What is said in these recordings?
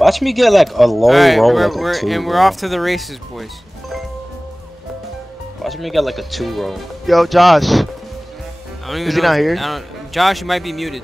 Watch me get like a low All right, roll. we're, like a we're, two and we're roll. off to the races, boys. Watch me get like a two roll. Yo, Josh. I don't even Is he know not if- here? I don't, Josh, you might be muted.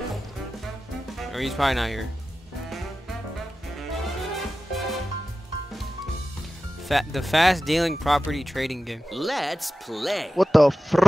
Or he's probably not here. Fa the fast dealing property trading game. Let's play. What the fr?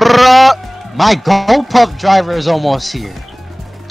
My GoPuff driver is almost here.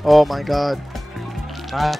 Oh my god.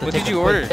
What did you order?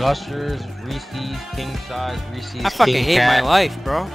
Gushers, Reese's, king size, Reese's. I fucking King hate Cat. my life, bro.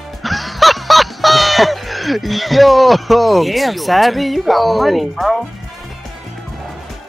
Yo. Damn, your Savvy, you got Whoa. money, bro.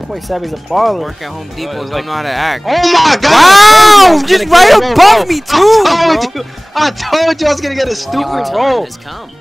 Boy, Savvy's a baller. Work at Home Depot, it's don't like- know how to act. Oh my god! Wow! I Just right get roll, above me too, I told bro. you. I told you I was gonna get a stupid Your roll. turn has come.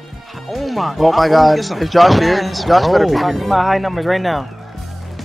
Oh my. Oh my god. get Is Josh here? Josh oh. better be roll. I'll my high numbers right now.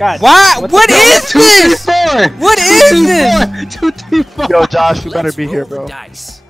God. Why? What what is the- is Two, this? four. What Two, is three, this? Two, three, four. Yo, Josh, you better be here, bro. Dice.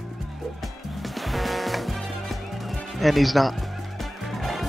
And he's not.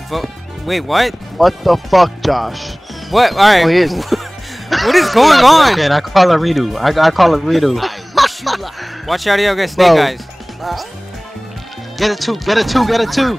Vo- Wait, what? What the fuck, Josh? What? All right. Oh, he is. what is going on? Okay, and I call it redo. I, I call it redo. I wish you luck. Watch out, y'all get snake Bro. eyes. Get a two. Get a two. Get a two.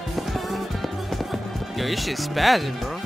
Yo, you shit spazzing, bro.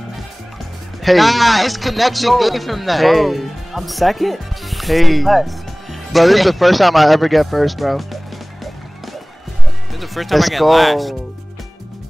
Hey. Nah, his connection gave him that. Hey. I'm second? Hey. Bro, this is the first time I ever get first, bro. This is the first time Let's I get last.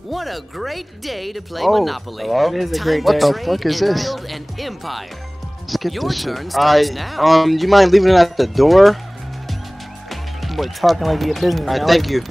What a great day to play Oh. Monopoly. Hello? It is a great What day. the fuck is this? Build an empire. Skip Your this shit. turn starts I now. um, you mind leaving it at the door? Boy, talking like you get business. Alright, man. thank you.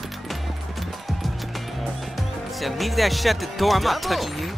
Said, leave that shit at the door. I'm not touching you.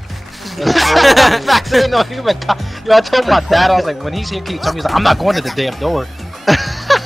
Facts, I didn't know he would Yo, I told my dad, I was like, when he's here, can you tell me? He's like, I'm not going to the damn door.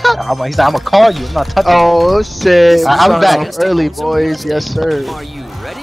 I'm like, he's like, I'm gonna call you. I'm not touching. you. Oh shit. I- I'm back. Early boys, yes sir. Are you ready?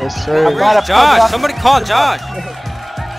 Yes sir. I'm glad I Where's Josh? Somebody call Josh.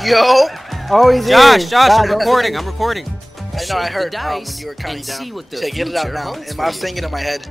Yo, Oh, he's Josh, here. Josh, I'm recording. I'm recording. I know I Shake the heard um, when dice you were counting and down. see what the so get it out now. holds And I was you. saying it in my head.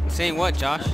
Saying what, Josh?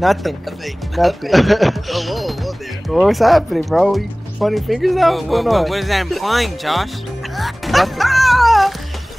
Nothing. Nothing. Nothing. oh, whoa, whoa there. What's happening, bro? You funny fingers out? What, What's what, going on? what is that implying, Josh?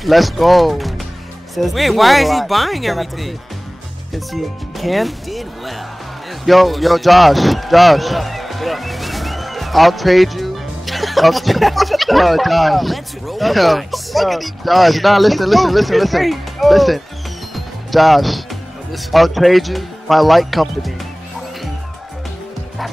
Let's go. Says Wait, why is he lot. buying Don't have to everything? Cause you can. You did well. This is Yo, yo, bullshit. Josh, Josh. I'll trade you. I'll oh, Josh. Let's roll the dice. Look. Josh, nah, listen, listen, listen, listen, listen. Josh, Oh, listen. I'll trade you my light company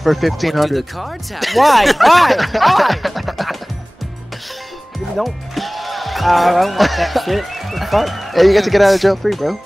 for fifteen What do the hundred. cards have? Why? Why? Why? You don't. Uh, I don't want that shit. Fuck? Hey, you get to get out of jail free, bro.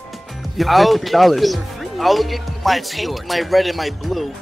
You don't I'll pay fifty dollars. I'll get you my It's pink, my red, and my blue.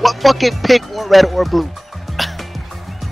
What fucking pink or red or blue?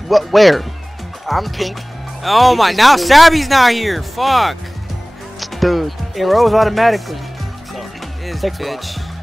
What? Where, I'm pink. Oh my, now Savvy's not here. Fuck. dude? It rose automatically. This Takes a bitch.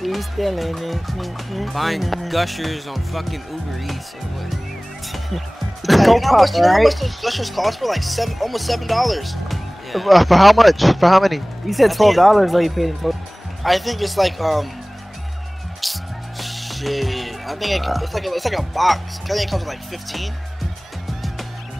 We still in it. Mm, mm, Buying mm. gushers on fucking Uber Eats. Or what? Go you know how pop, much, you know how much those gushers cost for? Like seven, almost seven dollars. Yeah. Uh, for how much? For how many? You said twelve dollars though. You paid in total. I think it's like um. Shit, I think it, it's like a, it's like a box. I think it comes with like fifteen.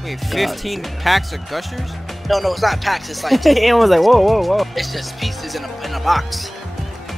Wait, 15 packs of gushers? No, no, it's not packs. It's like Ian was like, whoa, whoa, whoa. it's just pieces in a in a box.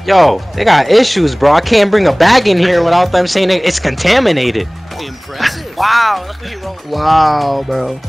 Yo, they got issues, bro. I can't bring a bag in here without them saying it- it's contaminated. Impressive. Wow, look what he wrote. Wow, bro.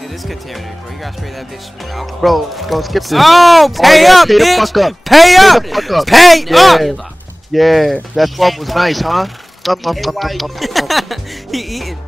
Dude, this contaminated, bro. You gotta spray that bitch with alcohol. Bro, bro, skip this. Oh, pay oh, yeah, up, pay the bitch! fuck up. Pay Pay up! the fuck up. Pay Never up! give. Yeah, that 12 was nice, huh? Nom, nom, nom. he eating.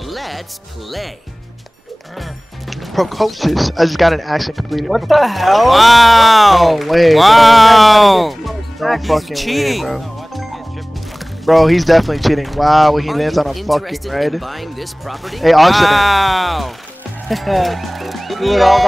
Let's play. Precocious. I just got an action completed. What the hell? Wow! Oh, way. Wow! Bro. He's No fucking way, bro. Bro, he's definitely cheating. Wow, when he Are lands on a fucking red. in this property? Hey, auction it. Wow! Do it all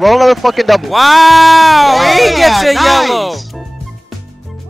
Roll another fucking double. Wow! Oh, he gets a yeah, yellow!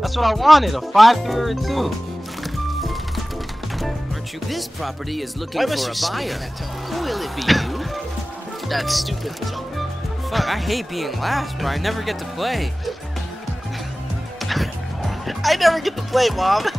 That's what I wanted, a 5 through or 2. Aren't you? This property is looking Why for a buyer. Will it be you? That's stupid. Fuck, I hate being last, bro. I never get to play. I never get to play, mom.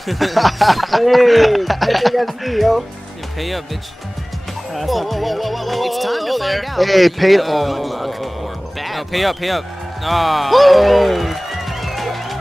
Hey, I think that's me, yo. Yeah, pay up, bitch. Nah, that's Whoa, not whoa, whoa, whoa, whoa, whoa, It's time to find out. Hey, whether you paid- have oh. good luck or No, pay up, pay up. Ah.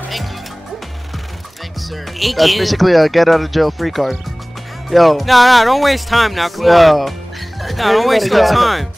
Thank you. Thanks, sir. That's basically a get out of jail free card. Yo. No, no, don't waste time now. Come on. Yo. No, don't waste no time.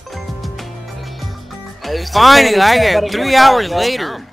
Hey, this- Finally, I Better get get three hours done, later.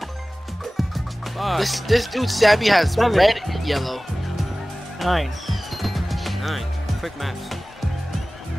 Fuck. This this dude Sabby has Seven. red and yellow. nine. Nine. Quick maps.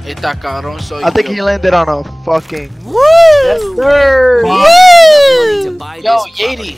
Esta cabrón soy I think he landed on a fucking. Woo! Yes, sir. money to buy Yo, Yadi, property.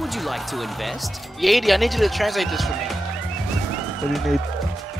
Would you like to invest? Yadi, I need you to translate this for me. What do you need?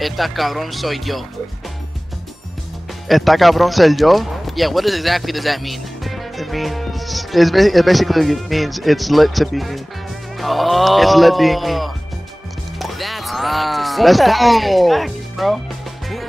Esta cabrón soy yo. Esta cabrón ser yo. Yeah, what does exactly does that mean? It means it's it basically means it's lit to be me. Oh, It's lit being me. That's Ah. right. Let's go. heck, bro.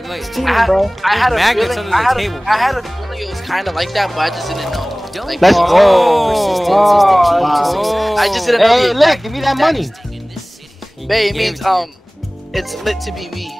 Like, It's cheating, I, bro. I had a Magnets feeling. under I had, table. a, I had a feeling it was kind of like that, but I just didn't know. Like, Let's go. Persistence is the Oh. I just didn't know. Hey, the look, give me that money. In this city. he Babe, it means to you. um, it's lit to be me.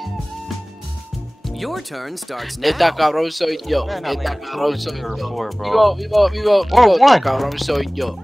Your turn starts now. Esta cabrón soy yo. Man, I Esta like cabrón soy two or yo. four, bro. Vivo, vivo, vivo, Or vivo. one. Esta cabrón soy yo.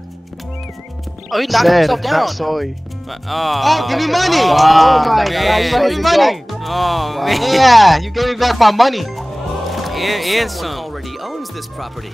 Oh, he knocked Said, himself not down. soy. But, Oh, oh, give me oh money. Oh my man. god, you Give ready me to money. go? Oh, man. Yeah, you gave me back my money. And, and Someone some. already owns this property.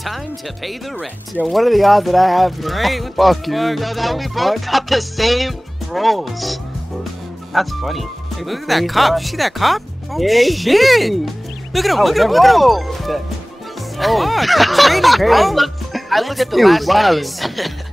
Time to pay the rent. Yo, what are the odds that I have here? Right? What Fuck the you. fuck? Yo, that we both got the same rolls. That's funny. Hey, look at that cop. You see that cop? Oh, Yeah, shit. Look at him. Oh, Look at him. Look at him. Whoa! Oh, oh the training, I bro. looked, I looked at the He was last wildin'. seconds.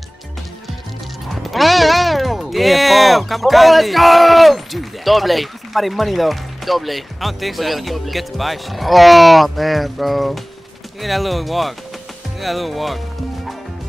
Oh, Damn, Paul. Come on, let's go! Do that. Doble, somebody money though. doble. I don't think so. I think you get to buy shit. Oh man, bro. Look at that little walk. Look at that little walk.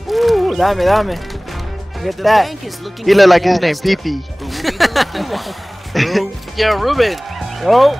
Ooh, dame, dame. Get The that. bank is looking He for looked like his name investor. Fifi. Who will be the lucky one? Yo, Ruben. Yo.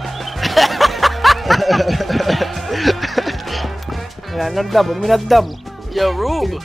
yeah, another double. Give me another double. Yo, Rube.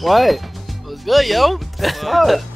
What? What's good, yo? What?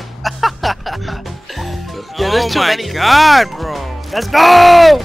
Yeah, there's oh too my many. god, bro. Let's go!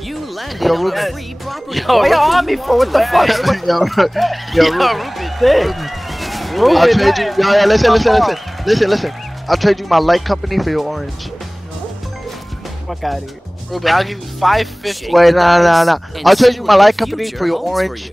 You landed Yo, on a free property. Yo, What y'all on me for? What the fuck? yo, Yo, yo, Ruben. Ruben. Sick. I'll Ruben, trade you. Yo, yeah, listen, listen, listen, listen, listen. I'll trade you my light company for your orange. Fuck out of here. Ruben, I'll give you 550. Wait, nah, nah, nah. And I'll trade you my light company for your orange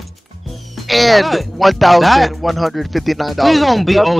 and That- one thousand one hundred fifty nine Please dollars. don't be What O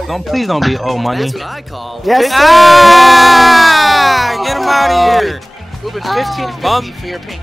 two. Don't please don't be O money. That's what I call. Yes, sir. Ah! Get him out of here. Ruben, 1550 Bum. for your pink.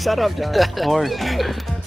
Shut up, John. Of course.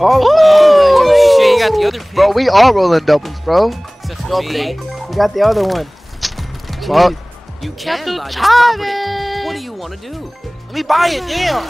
Oh, Oh, shit, you got the other pick. Bro, we all rolling doubles, bro. Except for me. we got the other one. Fuck. You can Captain buy this property. What do you want to do? Let me buy it, damn.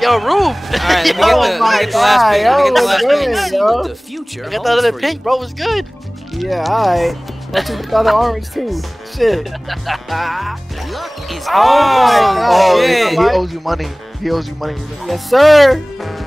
Yo, Roof. Alright, let me get oh the, Oh let me my get the last pick. Let me get the last yo, pick. man. Yo. the future I got the other for pink, you. bro. Was good. Yeah, alright. Let's do the other orange too. Shit. Luck is Oh my Oh, God. he, shit. he owes you money. He owes you money. Ruben. Yes, sir.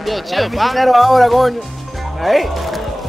Yo, chill, mi bye. ahora, coño. Alright.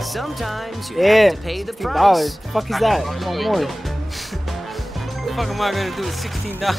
Sometimes you Yeah. have to pay the Fifteen dollars. price. Fuck is that? Come on, more. What the fuck am I gonna do with sixteen dollars?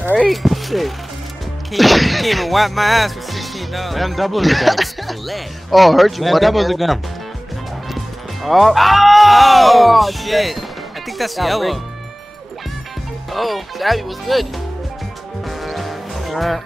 Alright. Shit. Can't, even- can't even wipe my ass with sixteen dollars. Man, doubles again. Let's play. Oh, heard you Man, money. doubles man. again. Oh. Oh, Oh, shit! I think that's Yeah, yellow. Oh, Savvy was good. Alright.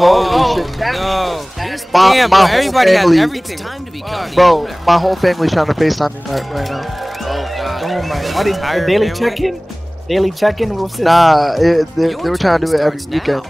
Oh, Holy Oh, shit. No. Savvy. My, Damn, my bro, whole everybody has everything. It's time to become Fuck. bro, my whole family's trying to FaceTime me right, right now. Oh, God. Oh my. What is Entire the daily family? check-in? Daily check-in. What's this? Nah, it, they, they were trying to do it every starts weekend.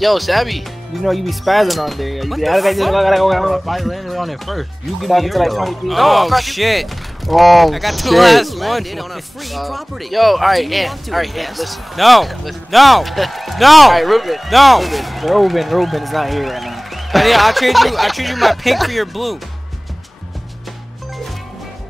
Yo, Savvy. You know you be spazzing on there. You What be, the I gotta, I gotta go. I gotta go. Landed on it first. You give me your to like yellow. 20 people. No, I'm Oh not- shit! Oh, I got the shit. last You one. on a free Uh, property. Yo, all right, Do you Ant. to All right, Ant. Listen, No, listen. no, All right, no, Ruben. no. Ruben. Ruben, Ruben is not here right now. But yeah, I'll trade you. I'll trade you my pink for your blue.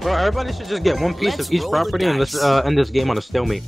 Bro, everybody should just get one piece Let's of each property and let's uh, end this game on a stalemate.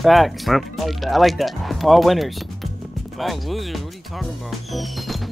Facts. Right. I like that. I like that. All winners. Oh, loser! What are you talking about?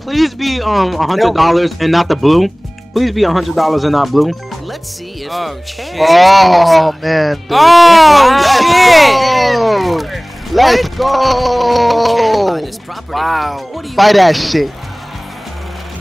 Please be um a hundred dollars and not the blue. Please be a hundred dollars and not blue. Let's see if Oh, shit. Oh man. dude. Oh, shit! Oh, Let's go. this property. Wow. What you Buy that shit.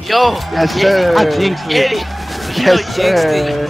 Yo. Yes, Yeah, sir. I jinxed Get it. it. Yes, sir.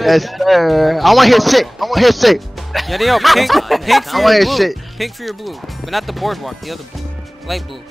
Yes, sir. I want to hear shit. I want to hear shit. Yeah, yo, pink, pink for I your blue. shit. Pink for your blue, but not the boardwalk. The other blue, light blue.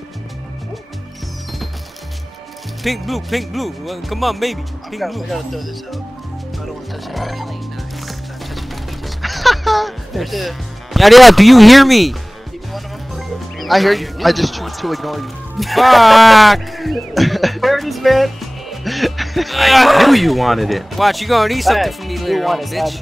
Pink blue, pink blue. Well, come on, baby. I Pink gotta, I blue. gotta throw this out. I don't want to touch it. Really nice. I'm touching the peaches. Where's the- Yada, yada, do you hear me? give me one of them? I hear you. I just choose to ignore you. Fuck. There it is, man. I knew you wanted it. Watch, you gonna need something from me later on, bitch.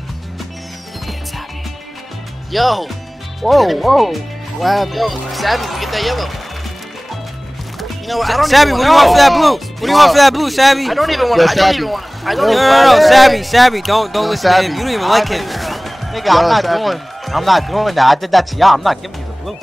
Yo. Whoa, whoa. What happened? Yo, Savvy, we get that yellow. You know what? I don't Sabby, even what do you wanna- for that blue? What do you want for that blue, Sabby? I don't even want to. I don't even want to. I no, don't even no, no, wanna- Sabby, Sabby, don't, don't listen to him. You don't even like him. Nigga, I'm not Savvy. doing. I'm not doing that. I did that to y'all. I'm not giving you the blue.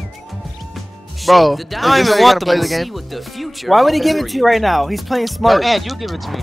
Bro, Shake the I don't even want gonna the play blue. the game? what the future Why would he give it to you right now? He's playing Yo, smart. and you give it to me.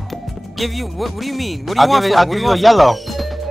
Give you, what, what do you mean? What do you I'll want give it. for I'll What give you you a yellow.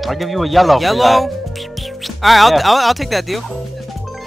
I'll give you a yellow. Yellow? Alright, I'll, Yeah. I'll, I'll take that deal.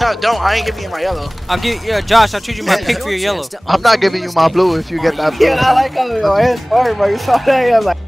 No, don't. I ain't giving you my yellow. I'm giving. yeah, Josh, I'll trade you my Yeah. pink for your yellow. I'm not giving you my blue if you get that blue. Yeah, I like how your hands smart, bro. You saw that? I'm like,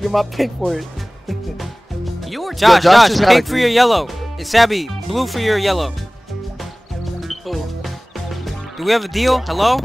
you're my pick for it. Your Josh, Josh Josh, just pink for your yellow. It's Sabby, blue for your yellow. Who? Do we have a deal? Hello?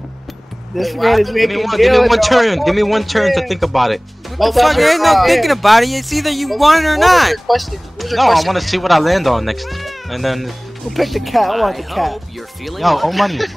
This Wait, man what? is Give making me one. Give me one bro. turn. Give me one turn to think about it. What Well, the fuck? that's There ain't no your- thinking about it. It's either you What- want it or not. your question? What was your No, I want to see what I land on next, and then Who picked the cat? I want the cat. hope you're feeling yo, lucky. oh money.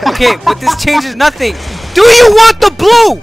Okay, but this changes nothing. Do you want the blue?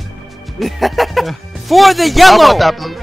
for the I yellow. want that blue.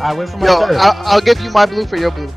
I wait for my Yo, turn. I, I'll give you my blue for your blue.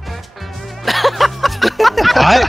Alright.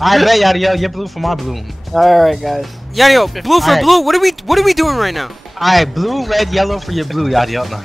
I bet yada yo, your blue for my blue. All right, guys. Yeah, yo, blue for Alright. blue. What are we? What are we doing right now? Alright, blue, red, yellow for your blue, yada yo. No.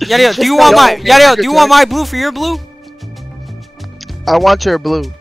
Yada, yo, do you want go, my? man. Yada, yo, do you want my blue for your blue? I want your blue.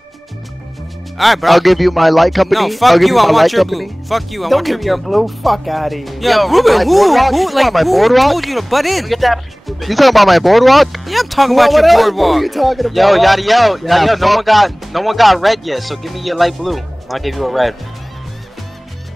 All right, bro. I'll give you my light company. no, I'll fuck you. I want your company. blue. Fuck you. I Don't want your give me your blue. blue. Fuck out of here. Yeah, Yo, Ruben, who, boardwalk? who, like, my who boardwalk? told you to butt in? get that. You talking about my boardwalk? Yeah, I'm talking What, about your else? What are you talking about? Yo, yada yo, Yeah, yada yo. No one got, no one got red yet. So give me your light blue. I'll give you a red.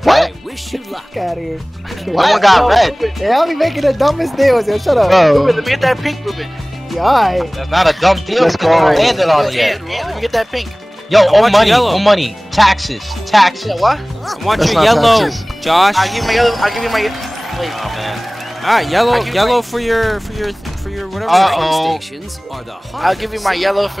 I wish you luck. Out of here. No one got red. Hey, I'll be making the dumbest deals. Yo, shut up. Bro. Ruben, let me get that pink, Ruben. Yeah, all right. That's not a dumb deal. Let's because I go. landed on it yet. and, and let me get that pink. Yo, I oh money, yellow. oh money, taxes, taxes. You what? I want That's your yellow, taxes. Josh. I'll give you my yellow. I'll give you my. Wait. Oh man. All right, yellow, I'll give yellow for your, for your, for your whatever. Uh-oh. Stations are the I'll give you my yellow for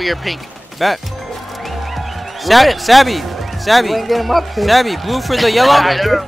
your pink. Bet. Sa- Ruben. Sabby, You ain't Sabby, getting my pick. Sabby, blue for the yellow. Alright, never,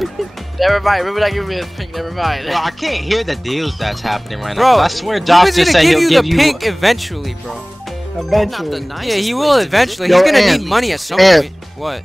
never mind. Ruben, I give me the pink. Never mind. Well, I can't hear the deals that's happening right now. Bro, 'cause I swear, He Josh was just gonna said give he'll you give the you. pink eventually, bro. Not the Eventually. Yeah, he will to eventually. Yo, He's gonna Ant. need money at some Ant. point. What?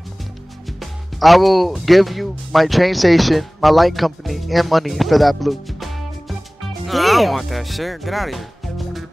I will give you my train station, my light company, and money for that blue. No, I don't want that shit. Get out of here.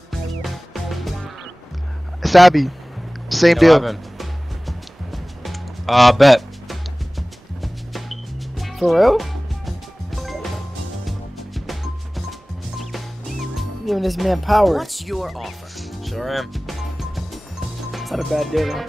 Savvy, same deal. Eleven. Uh, bet. For real? Giving this man power. What's your offer? Sure am. It's not a bad deal. though.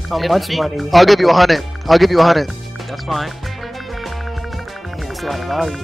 How Yeah, much me- money? I'll give you a hundred. I'll give you a hundred. That's fine. Man, that's a lot of value.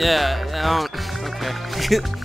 Yeah, I don't. Okay.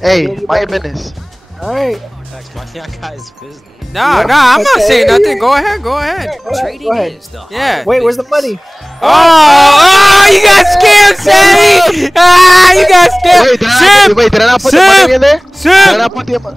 Hey, my business. All right. That's why y'all guys business. nah, Yeah, nah. I'm not saying nothing. Go ahead. Go ahead. Trading go ahead. is the Yeah. heart of Wait, where's the money? Oh, oh, you got scammed, Sammy! Ah, you got scammed. Wait, did I, Sim, wait, did I not put Sim, the money in there? Did I not put the mo-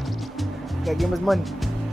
Gotta give him his money.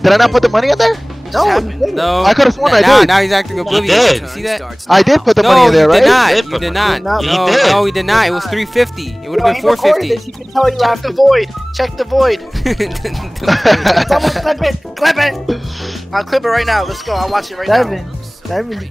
Did I not put the money in there? No, happened? you didn't. No. I could've sworn I Nah, did. Now he's acting oblivious. did. You See that? I did put the no, money in there, you right? did not. He did You did money. not. He No, did. no, he did not. It was 350. It would Yo, have been he recorded 450. this. He can tell you Check after. the void. Check the void. Someone clip it. Clip it. I'll clip it right now. Let's go. I'll watch it right now. Seven. Seven.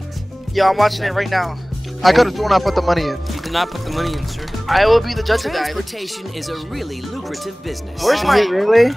Yo, I'm watching it right now. I could have sworn I put the money in. You did not put the money in, sir. I will be the judge of that. Transportation is a really lucrative business. Where's Is my? really?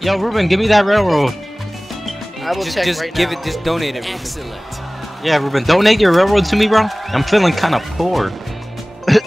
Yo, Ruben, give me that railroad. I will just check just right give now. it, just donate it. Ruben. Excellent. Yeah, Ruben, donate your railroad to me, bro. I'm feeling kind of poor.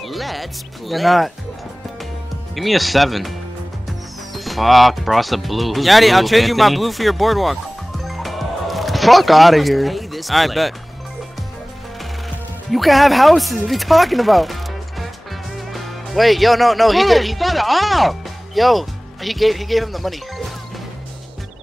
Let's play. You're not. Give me a seven. Fuck, bro, it's a blue. Who's Yadi, blue? I'll trade you my blue for your boardwalk. Fuck out of here. pay this I player. bet. You can have houses. What are you talking about? Wait, yo, no, no, he did. He, Shut up! yo, he gave he gave him the money.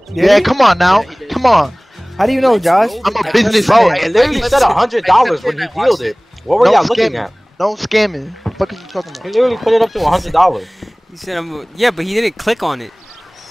Did Yeah, he? come on now. Yeah. Come on. How do you know, Josh? I'm a business Bro, man. it literally said a hundred dollars when he dealed it. What were No y'all looking at? scamming. at? No scamming. Fuck is you talking about? He literally put it up to a hundred dollars. He said I'm. a- Yeah, but he didn't click on it.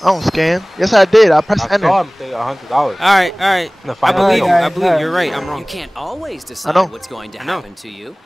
I don't scam. Yes, I did. I pressed I enter. saw him hundred dollars. All right, all right. The I believe you. I believe you're right. I'm wrong. You can't always know. decide what's going to happen to you.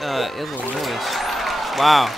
Uh, Illinois. Wow,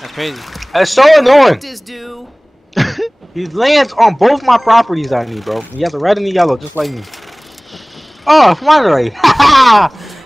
that's crazy. That's so annoying. What is due? He lands on both my properties I need, bro. He has the red and the yellow, just like me. Oh, finally!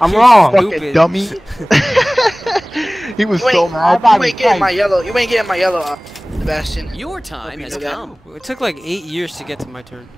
I'm wrong. Fucking dummy. he was You so ain't, mad. you ain't getting my yellow. You ain't getting my yellow, uh, Sebastian. Your time has know that. come. It took like eight years to get to my turn.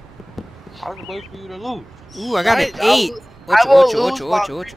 I was waiting for you to lose. Ooh, I got an eight. lo- I will ocho, lose ocho, ocho, ocho.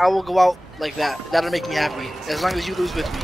I will go out like that. That'll make me happy. As long as you lose with me.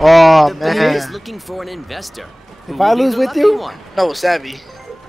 Oh the bank is looking for an investor. Who If I lose with you? one? No, savvy.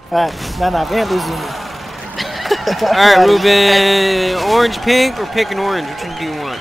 Facts. Nah, nah, man losing me. All right, Ruben. Orange, pink, or pick an orange? Which one do you want?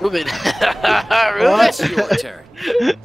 Ruben. It's Ruben. your turn. It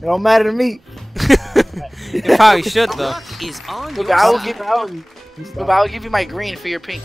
don't matter to me. You probably should though. Luck is on your Ruben, I will give I will, Ruben, I will give you my green for your pink.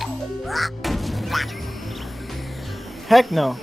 Heck no.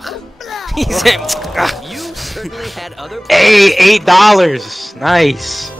he said, You certainly had other Hey, eight dollars. Nice.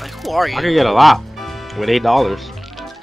Like, who are you? I could get a lot with eight dollars.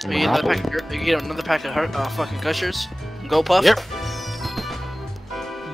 You get another pack of, get another pack of her, uh, fucking gushers. Go puff. Yep.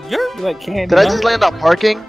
"You're." Like candy. Did I just land on parking?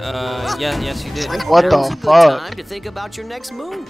Uh, yeah, yes, you did. What Now's the a good fuck? time to think about your next move.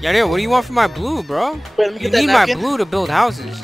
Yeah, there. What do you want from my blue, bro? Wait, let me You that need my blue to build houses.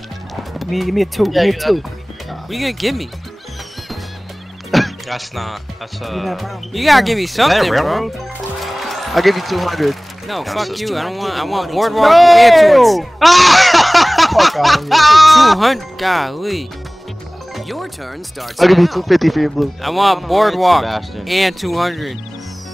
Give me, give me a two. Yeah, give me a you- two. What are you gonna give me? That's not. That's Give me that uh. brown. You gotta give me something, bro. I'll give you 200. No, That's fuck you. too I don't want. I want boardwalk No! and Fuck out of here. two hundred. Golly. Your turn starts I'll give you 250 for your blue. I want boardwalk and two hundred.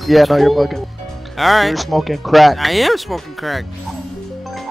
Yeah, no, you're bugging. All You're smoking crack. I am smoking crack.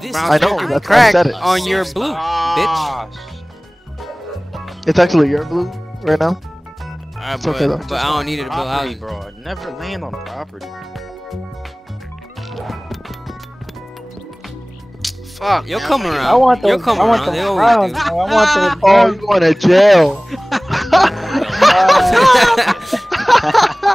This I know, sugar that's why I crack said it. on your blue, bitch. It's actually your blue right now. Alright, It's but, okay, though. but I don't need it to build property, houses. bro. I never land on property. Fuck. You'll come around. I want You'll those. come I want around. They those always bro. I want those. Oh, you going to jail?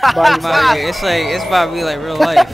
About- it's like it's about to be like real life.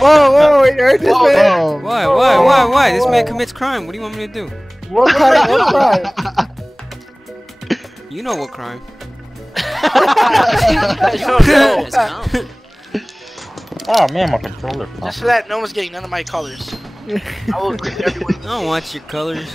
Whoa, whoa, you heard this man? Oh, Why? Why? Why? Why? This man commits crime. What do you want me to do? What kind of what kind? You know what crime? You don't know. Has come. Oh man, my controller. Just for that, no one's getting none of my colors. I will grief everyone. I don't want your colors.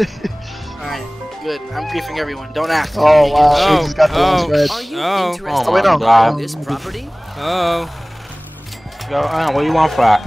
Alright, good. I'm griefing everyone. Don't ask. Oh wow, Oh, she just got the last oh. red. Are you Oh. interested Oh, wait, no. in buying this property? Oh. Yo, uh, what do you want for that?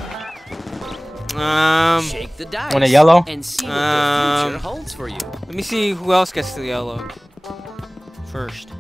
Um. Shake the dice. Want a yellow? And see what Um, the future holds for you. Let me see who else gets the yellow. First.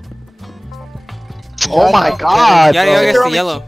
Oh my god. Yadi bro. gets the yellow.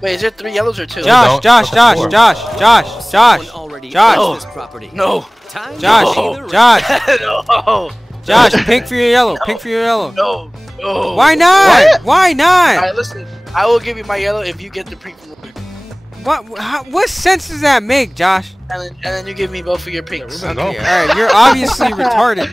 Wait, is there three yellows or two? Josh, don't. Josh, Josh. Josh, Josh, Josh, Josh. owns this property. No. Josh, to pay the rent. Josh, no. Josh. Pink for your yellow. Pink for your yellow. No. No. Why not? Why not? Alright, listen. I will give you my yellow if you get the pink from Ruben. What? How, what sense does that make, Josh? And then, and then you give me both of your pinks. Ruben, Okay, all right. You're obviously retarded.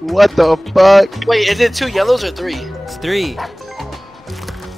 what the fuck? Wait, is it two yellows or three? It's three.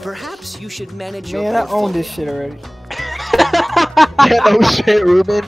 Perhaps you should manage your Man, I own this shit already. Yeah, no shit, Ruben.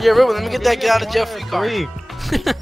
Yeah, Ruben, let me get that get out of jail free card. Three.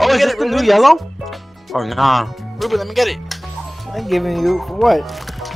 oh, is Get this it, the new yellow? Or nah. Ruben, let me get it. I'm giving you what?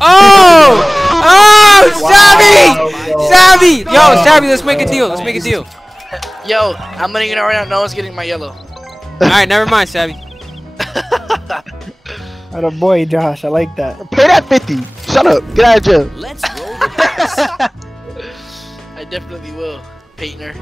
Oh! Oh! Savvy! Savvy! Yo, Savvy, let's make a deal. Let's make a deal. Yo, I'm letting you know right now. No one's getting my yellow. Alright, never mind, Savvy. What a boy, Josh. I like that. Pay that 50. Shut up. Get out of jail. Let's roll the dice. I definitely will, Painter.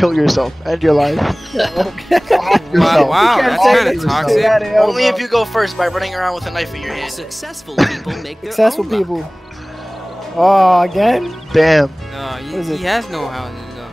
Kill yourself. End your life. Wow, wow, You that's kind of toxic. Yeah, Only if you go first by running around with a knife in your hand. Successful people make their Successful own luck. people. Oh, again? Damn. No, he, he has no houses though.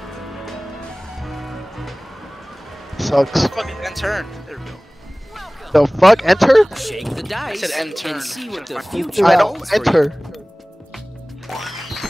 Sucks. Fucking end turn. There we go. The fuck? Enter? Shake the dice said end turn. and see what the future I don't enter.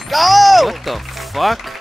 Go! What the fuck?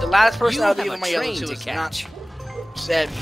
The last person I'll be a my yellow to to is catch. not Savvy.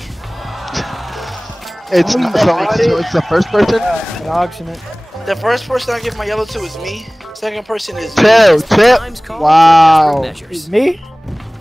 It's, so it's, so it's the first person? An auction it. The first person I give my yellow to is me. Second person is Chill, chill. Time's called for Wow. desperate It's measures. me?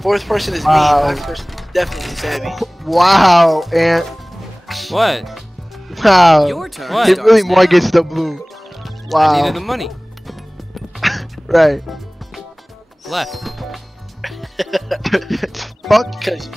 Fourth person is Wow. me. Last person definitely Savvy. Wow. And What? wow. Your turn What? He starts really now. mortgaged the blue. I needed the money. Right. Left. Fuck. Because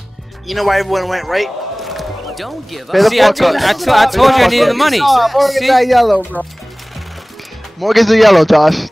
you know why everyone went right? Don't give up. See, I told, up. I, told, I told you I needed the money. Oh, Morgan See? that yellow, bro. Morgan's the yellow, Josh.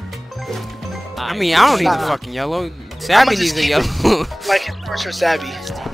I mean, I don't need the fucking yellow. Savvy needs a keep yellow. Like first for Savvy. in.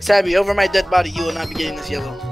Savvy, over my dead body, you will not be getting this yellow.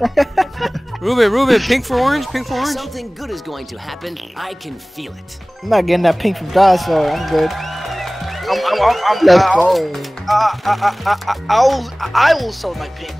Ruben, Ruben, pink for orange, pink for orange. Something good is going to happen. I can feel it. I'm not getting that pink from Josh, so I'm good. I'm, I'm, I'm, I'm, Let's I'll, go. uh, I, I, I, I'll, I will sell my pink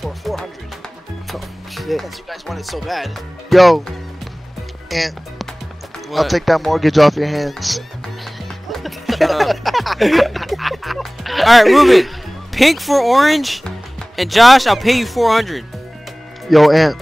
for 400 Shit. since you guys want it so bad. Yo. And I'll take that mortgage off your hands. Shut. All right, Ruben, pink for orange, and Josh, I'll pay you 400. Yo, Ant.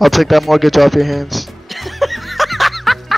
I'll take that mortgage off your hands.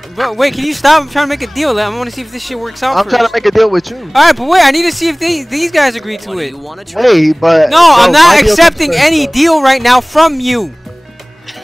Bro, wait, can you stop? I'm trying to make a deal. I want to see if this shit works out. I'm first. trying to make a deal with you. All right, but wait, I need to see if they, these guys agree to do it. you want to try? Wait, but No, bro, I'm not my deal comes accepting first, any bro. deal right now from you.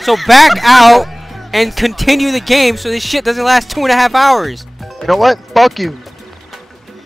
So back out and continue the game so this shit doesn't last two and a half hours. You know what? Fuck you.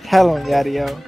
Hell on yada yo.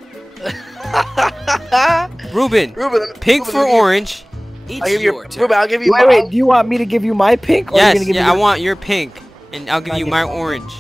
Ruben, Ruben, pink Ruben, for let me orange. It's I'll give you, your turn. Ruben, I'll give you Wait, my, wait. Do you want me to give you my pink? Or are you gonna give yeah, me I your- want your pink, and I'll give I you get my it. orange.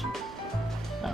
No.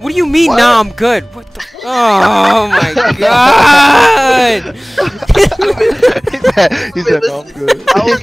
What do you mean? What? Nah, I'm good. What the? Oh my god! he said, he said no, I'm good. I will,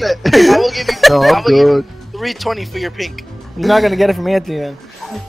I will give you, no, I I'm will give you good. 320 for your pink. You're not gonna get it from Anthony then.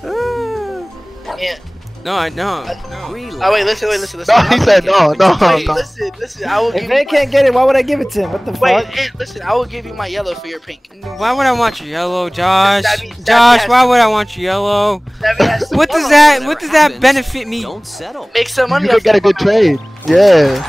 Yeah. No, I no, no. Relax. Oh wait, listen, wait, listen, listen. No, he said no, no, Wait, no. listen, listen. I will If give they you. can't get it, why would I give it to him? What the Wait, fuck? Wait, listen. I will give you my yellow for your pink. Why would I want your yellow, Josh? Savvy- Savvy Josh, has- why would I want your yellow? Savvy has some What does that? Whatever What does that happens, benefit me? Don't settle. Make some money. You could off get a good trade. Yeah.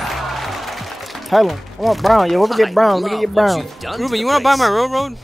Tyler. I want brown. Yo, let me I get brown. Let me love get what brown. you've done to Ruben, you want to buy my railroad?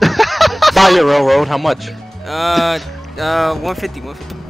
Buy your railroad. How much? Uh, uh, 150, 150.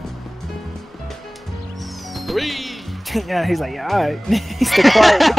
Three. yeah, he's like, yeah, alright. he's still quiet.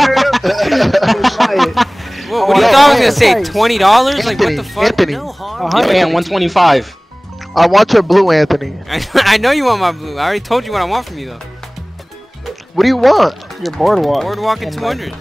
He's quiet. What, what do you Yo, thought I was gonna say? Price. Twenty dollars? Like what the fuck? Anthony, No harm. Uh-huh. Give 125. I want your blue, Anthony. I know you want my blue. I already told you what I want from you though. What do you want? Your boardwalk. Boardwalk at 200.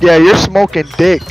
Yeah, you're smoking dick.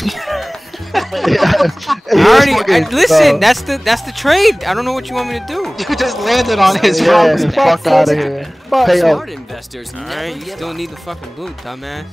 I already. I, listen, that's the that's the trade. I don't know what you want me to do. You just landed on his yeah, road. fuck out of here. But Pay up. Smart investors All never right, you give still up. need the fucking blue, dumbass.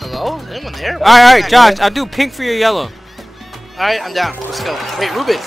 Hello? Anyone there? All right, all right, Josh, I'll do pink for your yellow. All right, I'm down. Let's go. Wait, Ruben.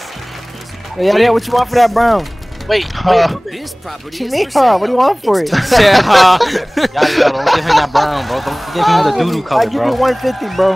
yeah, yeah, what you want for that brown? Wait, Huh. wait, This property What you is mean, for huh? What do you want for it? It's Said, Yada, yada, don't give him that brown, bro. Don't give him the doo doo I color, give you bro. 150, bro.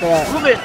Yeah. Ruben.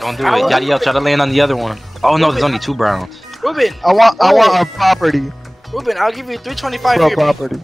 Don't do it. Yada, yada, try to land on the other one. Oh no, there's only two browns. Ruben. I want, I want our property. Ruben, I'll give you 325 Pro for your property.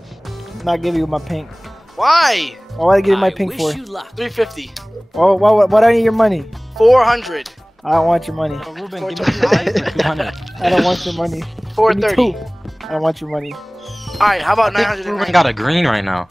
I'm not giving you my pink. Why? Why would I give you my I pink for? 350. Oh, what, what, what I need your money? 400. I don't want your money. Oh, Ruben, give me five for 200. I don't want your money. 430. I don't want your money. Alright, how about I think Ruben got a green right now.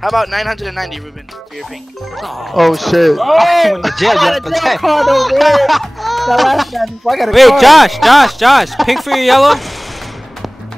How about 990, Ruben, for your pink? Oh, oh shit. Oh, in the jail, you have to pay. card over there. Last I got a Wait, card. Josh, Josh, Josh. Pink for your yellow.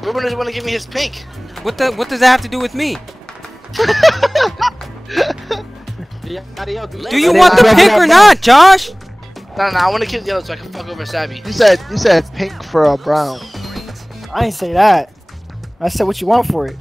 Ruben doesn't want to give me his pink. What the? What does that have to do with me? Do you want the pink or not, Josh? No, no, no, I want to keep the yellow so I can fuck over Sabby. You said you said pink for a brown. I ain't say that. I said what you want for it.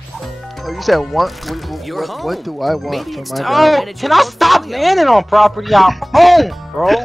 Oh, you said what? What, what, what, what do I want Maybe for my time. brown? Oh, can I stop landing on property out home, bro?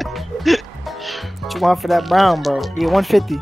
What you want for that brown, bro? Yeah, 150.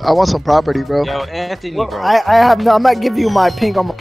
I want some property, bro. Yo, Anthony, Well, bro. I, I have no. I'm not giving you my pink on my.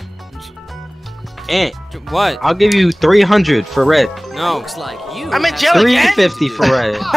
Ant, What? I'll give you 300 for red. No, Looks like you. I'm in have jail some again? 350 for red.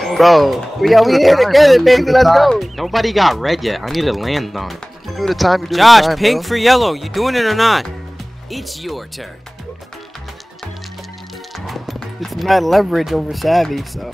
no. bro, we are we here together, baby. Let's go. Nobody got red yet. I need to land on it. you do the time. You do Josh, the time, pink bro. for yellow. You doing it or not? It's your turn. It's mad leverage over Savvy, so.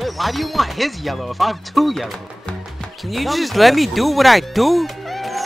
Wait, why do you want his yellow if I have two yellow? Can you just let me do what I do?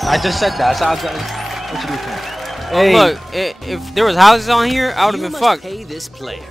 I just said that. So I was, what you do think? Oh, hey, Look, i- if there was houses on here, I would have You been must fucked. pay this player.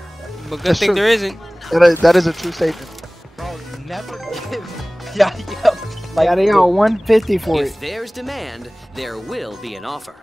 But good That's thing true. there isn't. That is, that is a true statement. Bro, never give. Yeah, yeah. Like, got yo 150 for it. If there's demand, there will be an offer.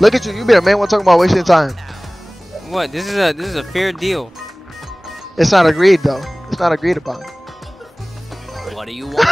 Look at you. You be a man. We're talking about wasting time. What? This is a this is a fair deal. It's not agreed though. It's not agreed upon. What do you want?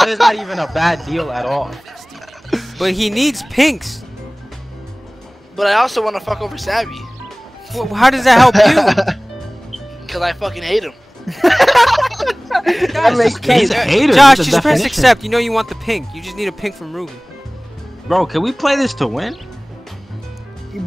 That is not even a bad deal at all. But he needs pinks. But I also want to fuck over Savvy. Wh- How does that help you? Because I fucking hate him. That makes He's sense. a hater. Josh, He's a just press accept. You know you want the pink. You just need a pink from Ruby. Bro, can we play this to win?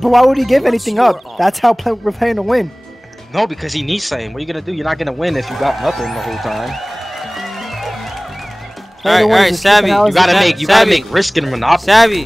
But why would he give What's anything up? offer? That's how play, we're playing to win. No, because he needs something. What are you gonna do? You're not gonna win if you got nothing the whole time. All right, all right, Savvy. You gotta make you gotta make risk in Monopoly. Savvy,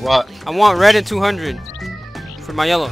What? I want red and 200 for my yellow.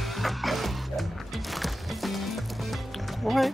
What?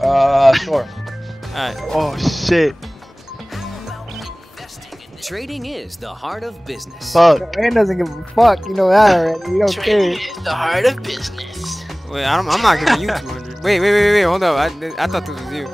Uh, sure. Alright. Oh shit. Trading is the heart of business. Fuck. Man doesn't give a fuck. You know that already. You don't care. Trading is the heart of business. Wait, I don't, I'm not giving you 200. Wait, wait, wait, wait, wait. Hold up. I, I thought this was you.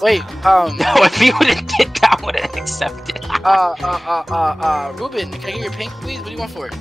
Wait, um, No, if he would have did that, I would have accepted. uh, uh, uh, uh, uh, Ruben, can I get your pink, please? What do you want for it?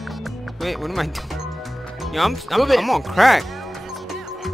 Wait, what am I doing? Yo, I'm, I'm, Ruben. I'm on crack.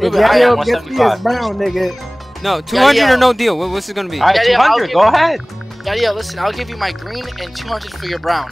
If Ruben, I Yayo got gets me 175. as brown, nigga. No, 200 yeah. or no deal. What, what's it gonna be? All right, Yeah, yeah, I'll 200. Go ahead. Yeah, yeah, listen, I'll give you my green and 200 for your brown.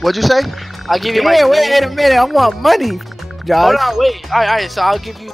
What'd you say? I'll give you my Hey, green. wait, wait a minute. I want money, Hold Josh. on, wait. Alright, alright, so I'll give you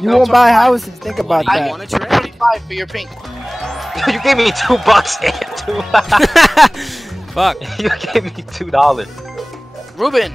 You won't buy houses. Think about What do you that. want to trade? 25 for your pink. You gave me two bucks and two. Fuck. you gave me two dollars. Ruben,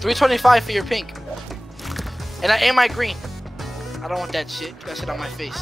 325 for your pink. And I and my green. I don't want that shit. That shit on my face.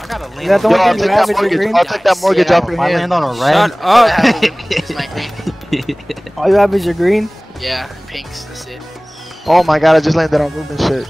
I gotta land. Is that the on Yo, one I'll take you have that is mortgage. green? I'll take that mortgage off your If I hand. land on a Shut red. up. It's my green. All you have is your green. Yeah, pinks. That's it. Oh my god, I just landed on Ruben shit.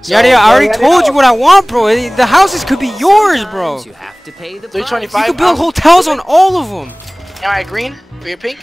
So, Yada, yada, I already yeah, told you what I want, bro. The houses could be yours, bro. You have to pay the 325. price. You could build hotels on all of them. Am I green for your pink?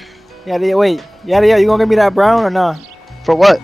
Yada, yada, wait. Yada, yada, you gonna give me that brown or not? For what?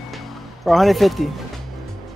For 150.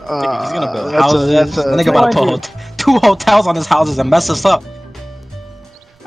Uh, He's gonna build that's a- houses. that's a- The nigga about to put two hotels on his houses and mess us up.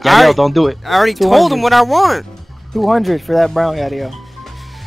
Yeah, yo, don't do it. I already told him what I want. 200 for that brown, yada, yada.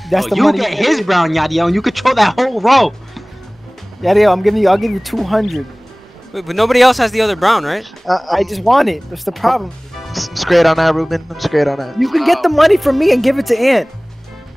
That's Oh, the you money. get his brown yada and you control that whole row. Yada, yada, I'm giving you. I'll give you 200. Wait, but nobody else has the other brown, right? Uh, I just want it. That's the problem. I'm straight on that, Ruben. I'm straight on that. You can get the money from me and give it to Ant.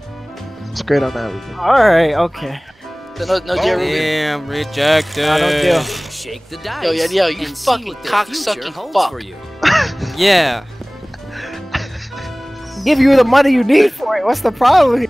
I'm straight on that, Ruben. All right, okay. So no, no deal, Ruben. Damn, rejected. I don't deal. Shake the dice. Yo, yo, yo, you and fucking what the cocksucking future fuck. for you. Yeah. Give you the money you need for it. What's the problem?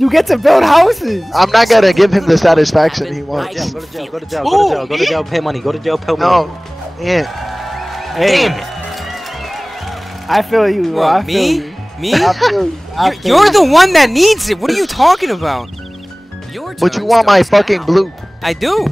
Here? You get to build houses. I'm not gonna give him the satisfaction he wants. Yeah, go to jail, go to jail, go to jail, go to jail, pay money, go to jail, pay money. No, yeah. Hey, Damn it. I feel you. Bro. What, I feel me? you. Me? I feel you. I You're, feel you're you. the one that needs it. What are you talking about? Your But you want my fucking now. blue. I do.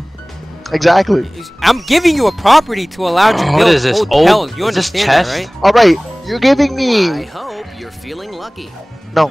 Exactly. I'm giving you a property to allow you to What build is this, hotels. old- You is this understand that, right? All right, you're giving me. I hope you're feeling lucky. no.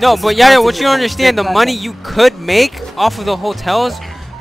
No, but Yada, what you don't understand, the money you could make off of the hotels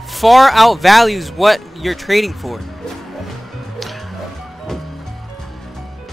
far outvalues what you're trading for.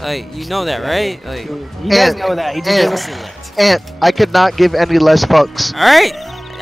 Like, you know that, right? Like, You guys And- know that. He just and- doesn't And I could not give any less fucks. alright.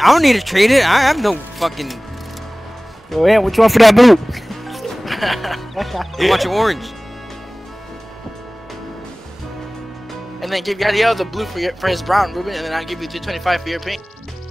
I don't need to trade it. I have no fucking. Yo, Ant, what you want for that boot? I want your orange. And then give Yadiel the blue for your for his brown, Ruben, and then I'll give you 225 for your pink.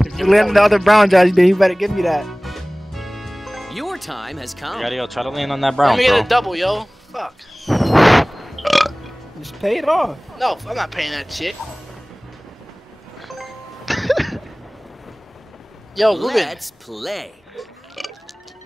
If you land on the other brown, Josh, then you better give me that. Your time has come. Gotta try to land on that brown, Let brown, me get bro. a double, yo. Fuck. Just pay it off. No, I'm not paying that shit. Yo, Ruben, Let's play.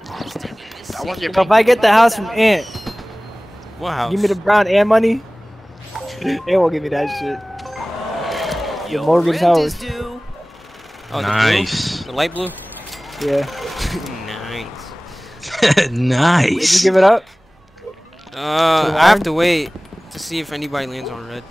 I want your So if. I get the house from Ant, What house? give me the brown and money. Ant won't give me that shit. The Your mortgage rent house. is due. oh, the nice. blue? The light blue? Yeah. nice. Did nice. you give it up? Uh, I have to wait to see if anybody lands on red.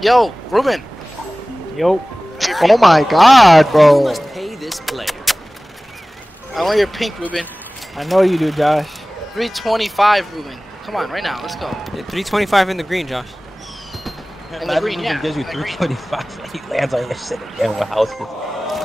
Yo, Ruben, Yo. Oh my god, You bro. must pay this player. I want your pink, Ruben. I know you do, Josh. 325, Ruben. Come on, right now, let's go. Yeah, 325 in the green, Josh. And the green, yeah. gives you 325 and he lands on your shit again with houses.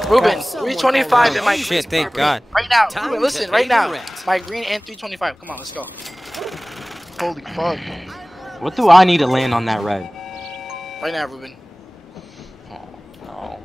Ruben, 325 in my Oh, green. shit, thank God. Right now, Ruben, listen, right now. My green and 325. Come on, let's go. Holy fuck. What do I need to land on that red? Right now, Ruben. Oh.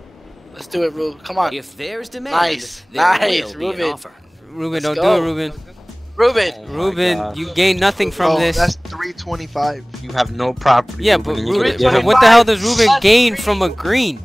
Let's do it, Ruben. Come on. If there's demand, Nice, there nice, an Ruben. offer. Ruben, Let's don't go. do it, Ruben. Ruben. Oh Ruben, you gain nothing from oh, this. that's 325. You have no property. Yeah, Ruben, but you Ruben, get what the hell does Ruben gain from a green?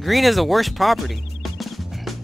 Green is the worst property.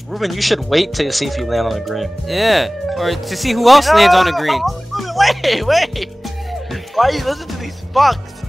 Ruben, you should wait to see if you land on a green. Yeah, or to see who else lands on a green. Wait, wait. Why are you listening to these fucks?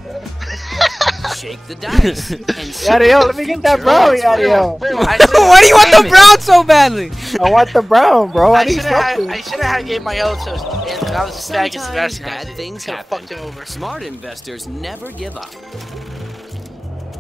Shake the dice and see Yada, yo, what let me get that future brown, holds for yada, you. yo. I Why do you want the brown so badly? I want the brown, bro. I I need should have something. I should have gave my yellow to and I was just back against Sometimes bad things have happen. fucked him over. Smart investors never give up.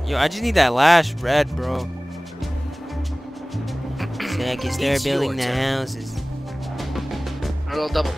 Yo, I just need that last red, bro. So I can start It's building your the houses. A little double.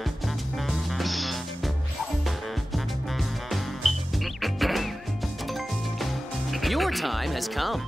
Your time has come.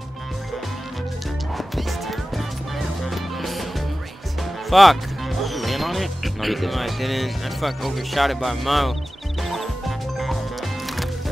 Fuck. You land on it? No, you didn't. I didn't. I fuck overshot it by a mile.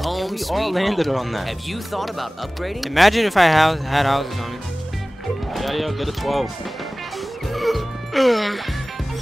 Home we sweet all home. landed on that. Have you thought about upgrading? Imagine if I house, had houses on it. Yeah, yeah, get a 12.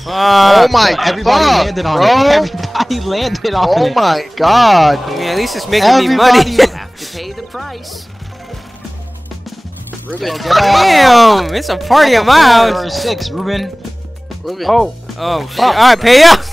Fuck. Oh my God. Everybody fuck, landed on bro. it. Everybody landed on Oh it. my god. I mean, at least it's making me money. Everybody- Have to pay the price. Ruben. Damn, it's a party at my Four house. or six, Ruben. Ruben. Oh, Oh, shit. All right, pay up.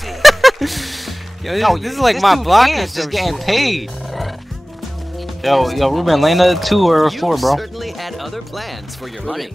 Yo, this, Yo, this is like this my dude block Ants and is some getting shit. paid. Yo, yo, Ruben, land a two or a You four, bro. certainly had other plans for your money.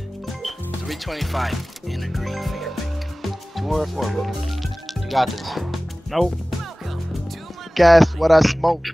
325 in a green for your pink. Two or four, Ruben. You got this. nope. Guess what I smoke.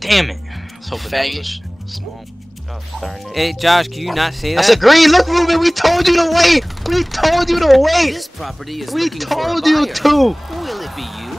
Damn it. So was hoping that Faggot. was a small. Oh, darn it. Hey, Josh, can you not say that? That's a green. Look, Ruben, we told you to wait. We told you to wait. This property is We looking for a told you buyer. to. Will it be you?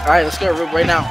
Alright, let's go, Ruben, right now.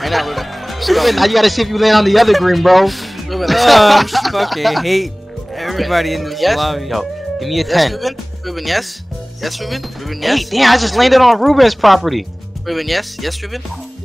Right now, Ruben. Let's. Ruben, now you gotta see if you land on the other green, bro. Ruben, let's Uh. I fucking hate everybody in this Yes? lobby. Yo, give me a Yes, 10. Ruben? Ruben, yes? Yes, Ruben? Ruben, Hey, damn, I just landed on Ruben's property. Ruben, yes? Yes, Ruben?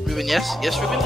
Ruben, yes? Yes, Ruben?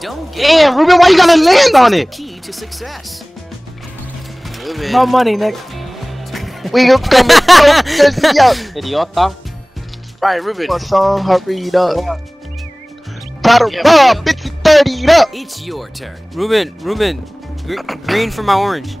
Don't give Damn. Ruben, why you gotta land on it? Key to success. Ruben. No money, Nick. We gonna come and choke this yo. Idiota. Right, Ruben. My song hurried up. Try to Yeah, rob, bitch, you 30 up. It's your turn. Ruben, Ruben, gr- green for my orange.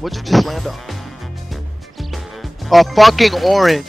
What'd you just land on? A fucking orange.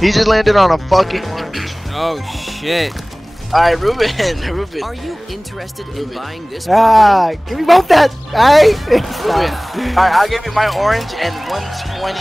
He just landed on a fucking orange. Oh shit. Alright, Ruben, Ruben. Are you interested in buying this Ah, give me both that. Alright? Ruben. Alright, I'll give you my orange and 120.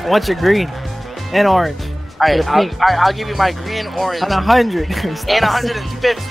I want your green and orange. Alright, I'll, pink. alright, I'll give you my green, orange, And a hundred. and 150.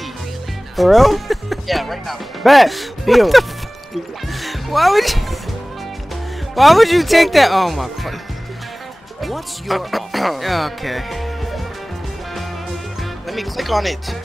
For real? Yeah, right now. Bet. Deal. Why would you? Why would you take that? Oh my fuck. Property? What's your offer? Okay. Let me click on it.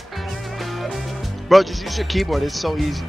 Bro, just use your keyboard. It's so easy.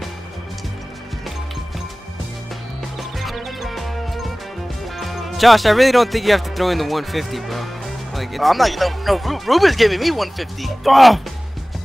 Josh, I really don't think you have to throw in the 150, bro. Like it's. Oh, I'm not. No, no. Ru- Ruben's giving me 150. Oh,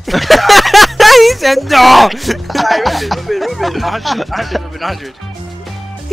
he said no. Alright, Ruben, Ruben, Ruben. 100, 100, Ruben, 100.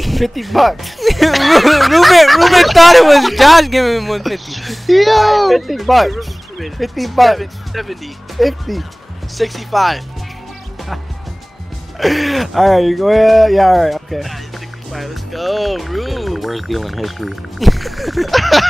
50 bucks. Ruben, Ruben thought it was Josh giving him 150. Yo! 50 bucks. 50 bucks. 70, 50. 65. Alright, you go ahead. Yeah, alright, okay. 65. Let's go, The worst deal in history.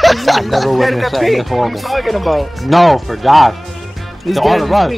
I've I've never witnessed something this What are you talking about? No, for Josh. He's To all getting of us.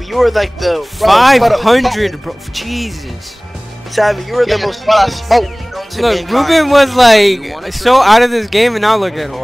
you were like the. 500, uh, bro. Jesus. Shabby, you were the Yeah, most. but I smoke. Oh. Look, mankind. Ruben was like so out of this game, and now look at him.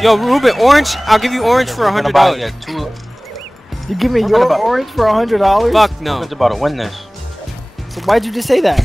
Yo, Ruben, orange. I'll give you orange for a hundred dollars. Yeah, two. You give me Talking your about- orange for a hundred dollars? Fuck no. Ruben's about to win this. So why'd you just say that?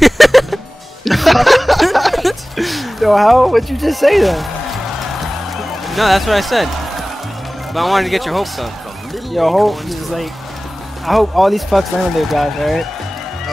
so how? What'd you just say then? No, that's what I said. But I wanted to get your hopes up. Yo, hope Acorns is to like, I hope all these fucks land on their guys, alright?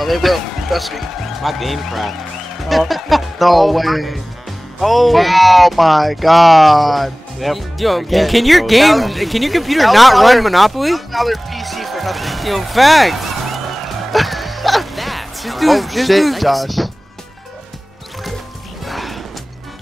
Oh, they will. Trust me. My game crashed. Oh, No Oh my- way. Oh, Oh my god. Yep. Yo, Again, can your bro. game, can your computer Thousand not dollar- run Monopoly? dollar PC for nothing. Yo, fact. That's This how dude- Oh this shit, dude's- Josh.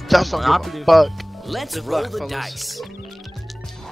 Josh don't give a fuck. Let's Good roll luck, the fellas. dice.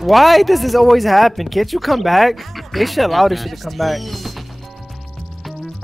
why does this always happen? Can't you come back? They should allow this shit to come back.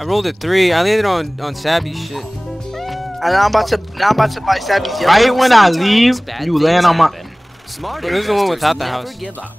I rolled a three. I landed on on Sabby shit. And I'm about to. Now I'm about to buy Sabby's yellow. Right when I leave, you land on my. Smart But this is the one without the house. give up.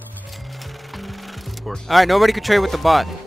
Of course. All right, nobody could trade with the bot.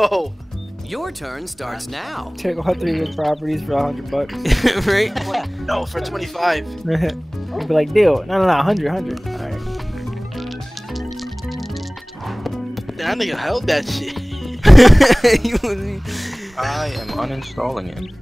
Oh, Your turn starts now. Take all three of the properties for a hundred bucks. right? no, for 25. I'll be like, deal. No, no, no, hundred, hundred. Alright. That nigga held that shit. You- I am uninstalling it.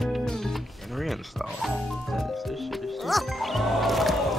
And reinstalling. This- this shit is-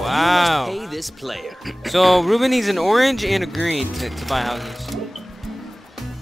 wow. Pay this player. So Ruben needs an orange and a green to, to buy houses.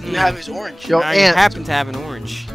You have his orange. Yo, I Ant. happen to have an orange.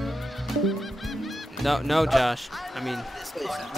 No, no, Josh. I mean,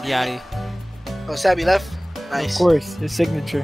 Yachty. Oh, Sabby left. Nice. Of course, his signature.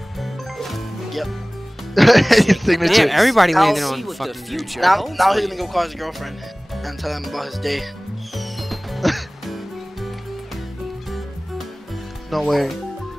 His signature. Damn, everybody I'll landed on what the fucking. future Now, now he's gonna go call his girlfriend and tell him about his day. No way.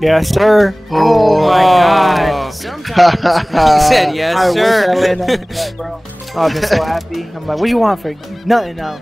Yes, sir. Oh. my oh god. Oh. Sometimes He said yes, I wish I sir. landed on that, bro. Oh, I've been so happy. I'm like, what do you want for nothing now?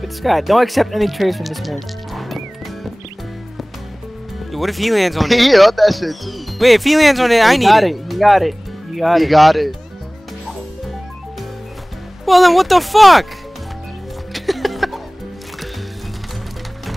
But Scott, don't accept any trades from this man. Dude, What if he lands on it? he held that shit too. Wait, if he lands on it, I need it. it. You got it. You got He it. He got it. Well, then what the fuck?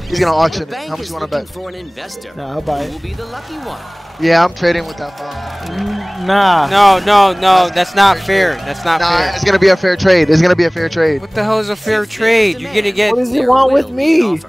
He's gonna auction it. bank How much you wanna bet? for an investor. Nah, I'll buy Who it. will be the lucky one? Yeah, I'm trading with that ball. Mm, Nah. No, no, no. That's not fair. That's not Nah, fair. it's gonna be a fair trade. It's gonna be a fair trade. What the hell is a fair trade? You're gonna demand, get. What does he want with will be an me?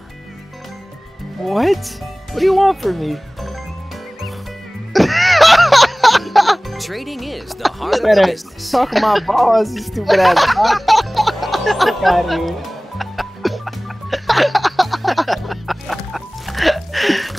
What? What do you want from me? Trading is the heart of business. talk my balls, you stupid ass. Fuck out of here.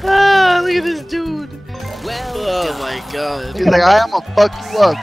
ah, look at this dude. Well Oh done. my god. He's like, I am gonna fuck you up.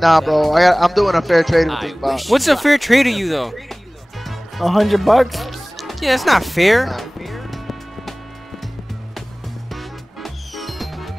Nah, bro. I got, I'm doing a fair trade with I this bot. What's a fair trade to you though? A hundred bucks? Yeah, it's not fair.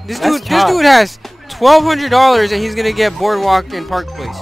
This That's dude, this dude has twelve hundred dollars, and he's gonna get Boardwalk and Park Place.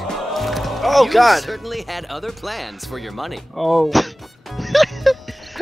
Oh you God. certainly had other plans for your money. Oh,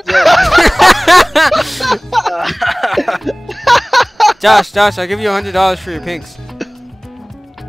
Josh, Josh, I'll give you hundred dollars for your pinks.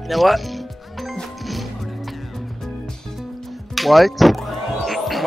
You know what? What?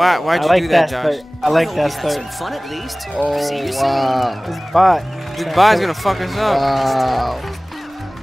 Why? Why'd you like do that, that Josh? start. I like hope that you start. some fun at least. Oh, see Oh you soon. wow! This bot. This bot's gonna fuck us up. Wow!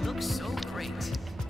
Looks so great.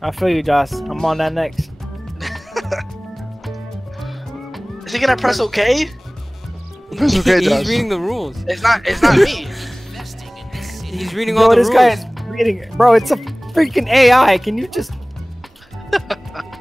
I feel you, Josh. I'm on that next. Is he gonna press OK? It's okay, he's reading the rules. It's not. It's not me. He's reading all Yo, the this rules. guy is reading. Bro, it's a freaking AI. Can you just?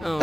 Oh.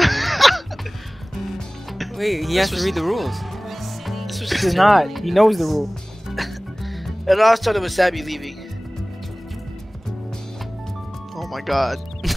Wait, he has to read the rules. This was This is not. He knows the rule. It all started with Sabby leaving. Oh my god!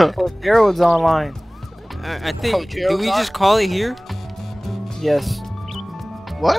Oh, Gerald's online. I, I think. Oh, do we on? just call it here? Yes. what?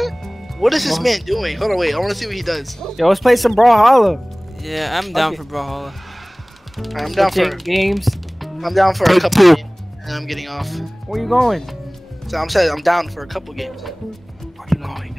What is this Well- man doing? Hold on, wait. I want to see what he does. Yo, let's play some Brawlhalla. Yeah, I'm down Okay. for Brawlhalla. Alright, I'm down for. games. I'm down for a couple games, and I'm getting off. Where you going? So I'm saying I'm down for a couple games. Are you going?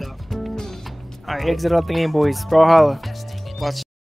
Alright, exit out the game, boys. Brawlhalla.